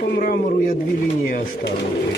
по мрамору я дві лінії оставив.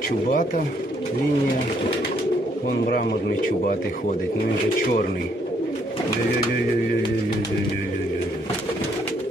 Чубата лінія. Вон мраморний чубатий ходить, ну він же чорний.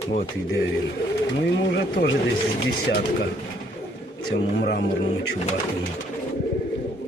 От іде він. Ну йому вже теж десь десятка цьому мраморному чубатому.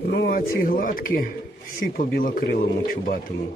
Ну а ці гладкі всі по білокрилому чубатому.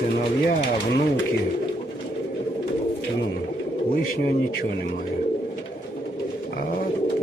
Синов'я, внуки. Ну, лишнього нічого немає. А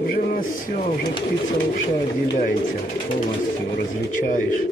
вже в нас все, вже птиця взагалі відділяється. Повністю розлічаєш,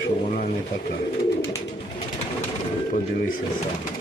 що вона не така. Подивися сам.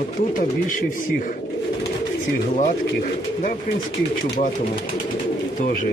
Отут а більше всіх в цих гладких, да, в принципі, в чубатому теж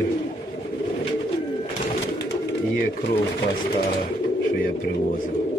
є кров та стара, що я привозив.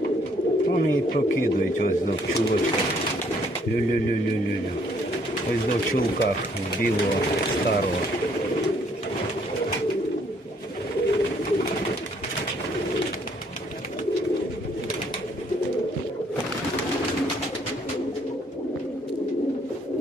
Вони її прокидують ось до чулочка. Лю-лю-лю-лю-лю. Ось до чулках білого старого.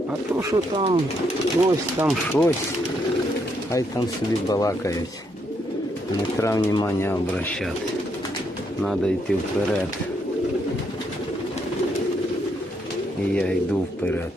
А то, що там ось там щось, хай там собі балакають. Не треба внимання обращати. Треба йти вперед. І я йду вперед.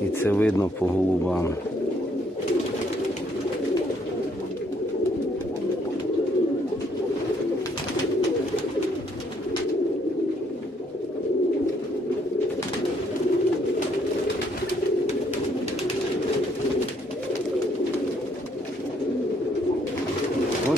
І це видно по голубам.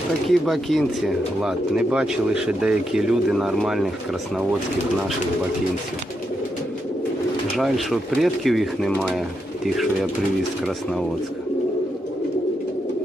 Такі бакінці, Влад. Не бачили ще деякі люди нормальних красноводських наших бакінців. Жаль, що предків їх немає, тих, що я привіз з Красноводська.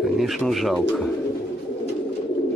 Звісно, жалко.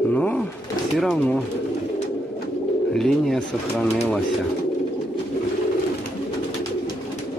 Но все равно лінія сохранилася.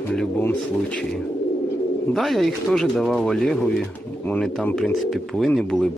В будь-якому случае. Да, я їх теж давав Олегові. Вони там, в принципі, повинні були